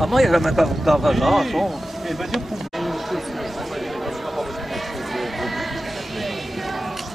À moi, il n'y a jamais pas d'argent,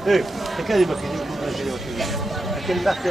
Eh, quelle marque Quelle marque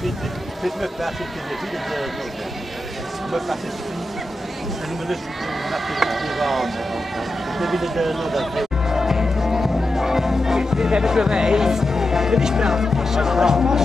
Faites-moi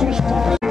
Faites-moi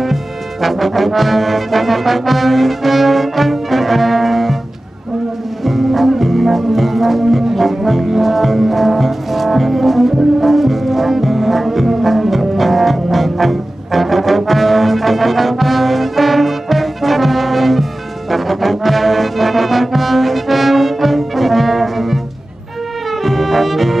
Bye.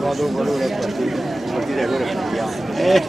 vado con loro partire con loro e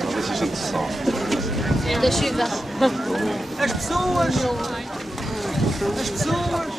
Talvez a gente só. Da chuva. As pessoas. As pessoas.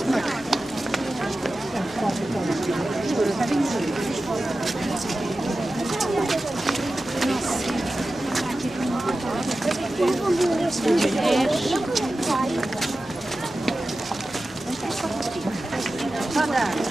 Snacks.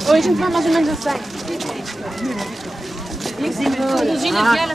Hoje a gente vai mais ou menos assim.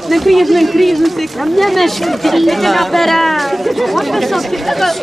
não querias, não querias, não sei o que. A minha mãe queria não parar. Uma pessoa que agora.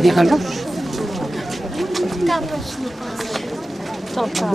Diga lá. Tá, tá. Tá, tá.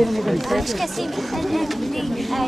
Esqueci-me.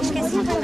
Esqueci-me da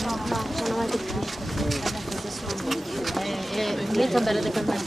Não, já não é daqui. É, é, nem tão da da câmara.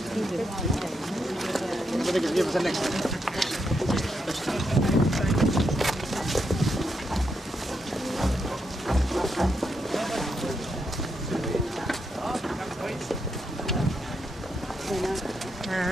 Vou ter que fazer next.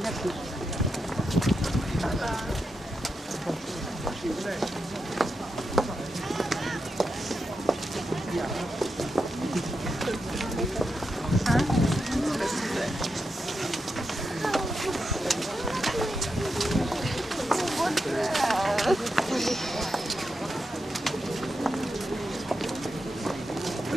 なく。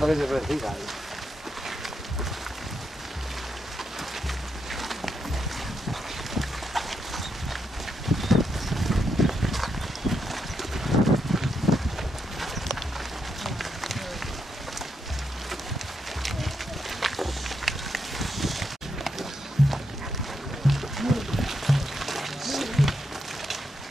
但是不着急啊。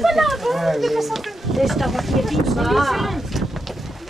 para Estava aqui a pintar.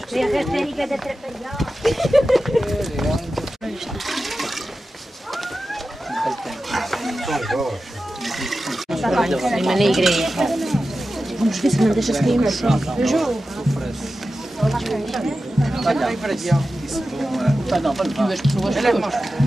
Tem a técnica de atrapalhar. Mas na igreja. Vamos ver se não deixa-se cair no chão. Duas pessoas todas.